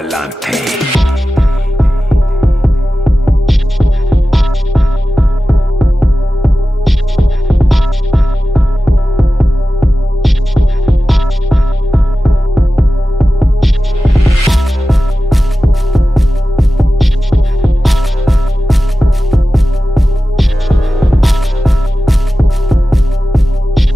Escalante.